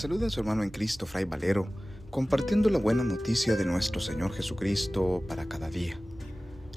saluda su hermano en Cristo, Fray Valero, compartiendo la buena noticia de nuestro Señor Jesucristo para cada día.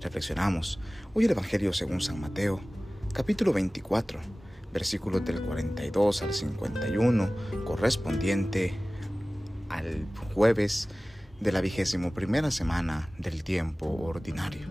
Reflexionamos hoy el Evangelio según San Mateo, capítulo 24, versículos del 42 al 51, correspondiente al jueves de la vigésimo primera semana del tiempo ordinario.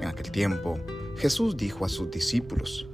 En aquel tiempo, Jesús dijo a sus discípulos,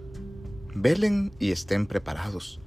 Velen y estén preparados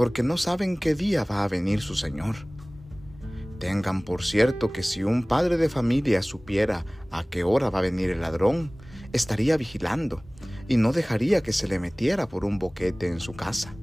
porque no saben qué día va a venir su Señor. Tengan por cierto que si un padre de familia supiera a qué hora va a venir el ladrón, estaría vigilando y no dejaría que se le metiera por un boquete en su casa.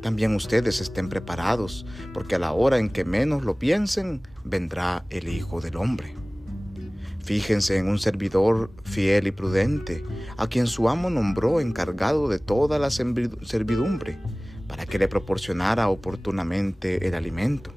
También ustedes estén preparados, porque a la hora en que menos lo piensen, vendrá el Hijo del Hombre. Fíjense en un servidor fiel y prudente, a quien su amo nombró encargado de toda la servidumbre para que le proporcionara oportunamente el alimento.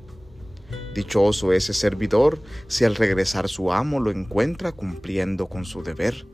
Dichoso ese servidor si al regresar su amo lo encuentra cumpliendo con su deber.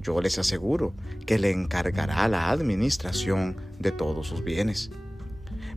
Yo les aseguro que le encargará la administración de todos sus bienes.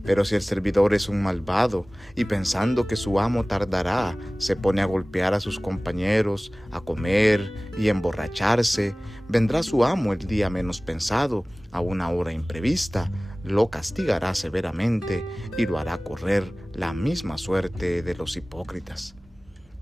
Pero si el servidor es un malvado y pensando que su amo tardará, se pone a golpear a sus compañeros, a comer y emborracharse, vendrá su amo el día menos pensado, a una hora imprevista, lo castigará severamente y lo hará correr la misma suerte de los hipócritas.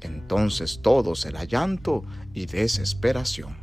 Entonces todo será llanto y desesperación.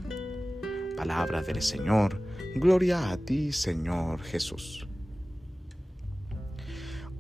Palabra del Señor, gloria a ti Señor Jesús.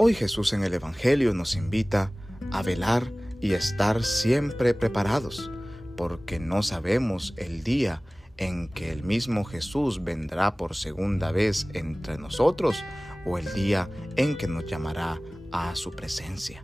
Hoy Jesús en el Evangelio nos invita a velar y estar siempre preparados, porque no sabemos el día en que el mismo Jesús vendrá por segunda vez entre nosotros o el día en que nos llamará a su presencia.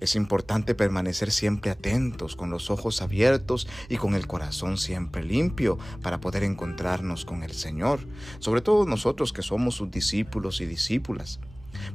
Es importante permanecer siempre atentos, con los ojos abiertos y con el corazón siempre limpio para poder encontrarnos con el Señor, sobre todo nosotros que somos sus discípulos y discípulas.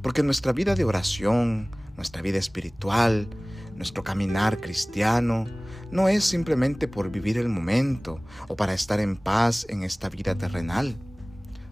Porque nuestra vida de oración, nuestra vida espiritual, nuestro caminar cristiano, no es simplemente por vivir el momento o para estar en paz en esta vida terrenal.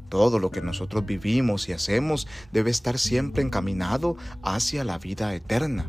Todo lo que nosotros vivimos y hacemos debe estar siempre encaminado hacia la vida eterna,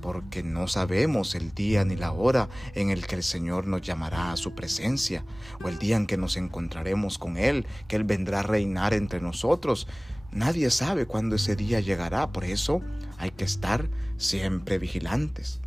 porque no sabemos el día ni la hora en el que el Señor nos llamará a su presencia, o el día en que nos encontraremos con Él, que Él vendrá a reinar entre nosotros. Nadie sabe cuándo ese día llegará, por eso hay que estar siempre vigilantes.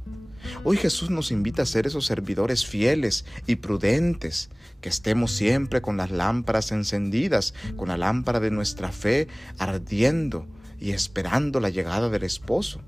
Hoy Jesús nos invita a ser esos servidores fieles y prudentes, que estemos siempre con las lámparas encendidas, con la lámpara de nuestra fe ardiendo y esperando la llegada del esposo.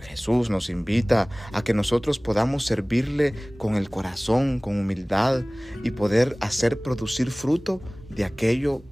Jesús nos invita a que nosotros podamos servirle con el corazón, con humildad y poder hacer producir fruto de aquello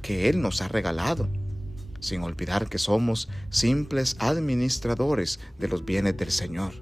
que Él nos ha regalado, sin olvidar que somos simples administradores de los bienes del Señor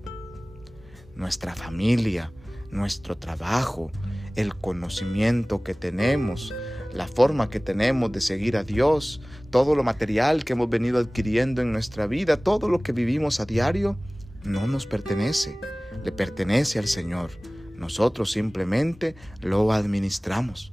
nuestra familia, nuestro trabajo, el conocimiento que tenemos, la forma que tenemos de seguir a Dios, todo lo material que hemos venido adquiriendo en nuestra vida, todo lo que vivimos a diario, no nos pertenece, le pertenece al Señor. Nosotros simplemente lo administramos.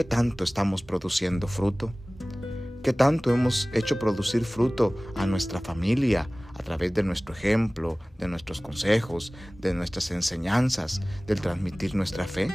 ¿Qué tanto estamos produciendo fruto? ¿Qué tanto hemos hecho producir fruto a nuestra familia, a través de nuestro ejemplo, de nuestros consejos, de nuestras enseñanzas, del transmitir nuestra fe?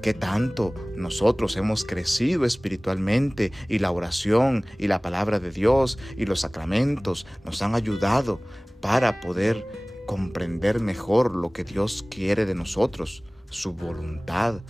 ¿Qué tanto nosotros hemos crecido espiritualmente y la oración y la palabra de Dios y los sacramentos nos han ayudado para poder comprender mejor lo que Dios quiere de nosotros, su voluntad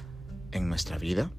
en nuestra vida?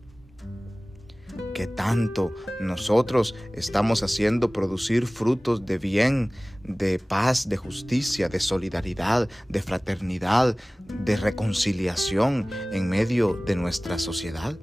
Que tanto nosotros estamos haciendo producir frutos de bien, de paz, de justicia, de solidaridad, de fraternidad, de reconciliación en medio de nuestra sociedad.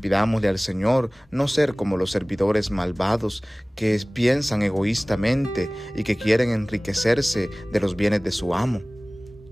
Pidámosle al Señor no ser como los servidores malvados que piensan egoístamente y que quieren enriquecerse de los bienes de su amo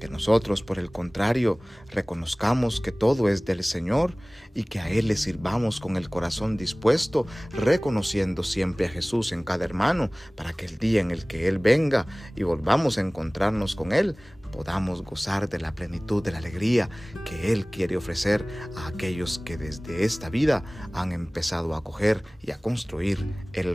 que nosotros, por el contrario, reconozcamos que todo es del Señor y que a Él le sirvamos con el corazón dispuesto, reconociendo siempre a Jesús en cada hermano, para que el día en el que Él venga y volvamos a encontrarnos con Él, podamos gozar de la plenitud de la alegría que Él quiere ofrecer a aquellos que desde esta vida han empezado a acoger y a construir el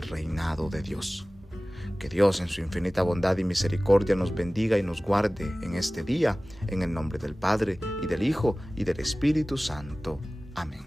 reinado de Dios. Que Dios en su infinita bondad y misericordia nos bendiga y nos guarde en este día, en el nombre del Padre y del Hijo y del Espíritu Santo. Amén.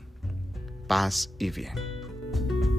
Paz y bien.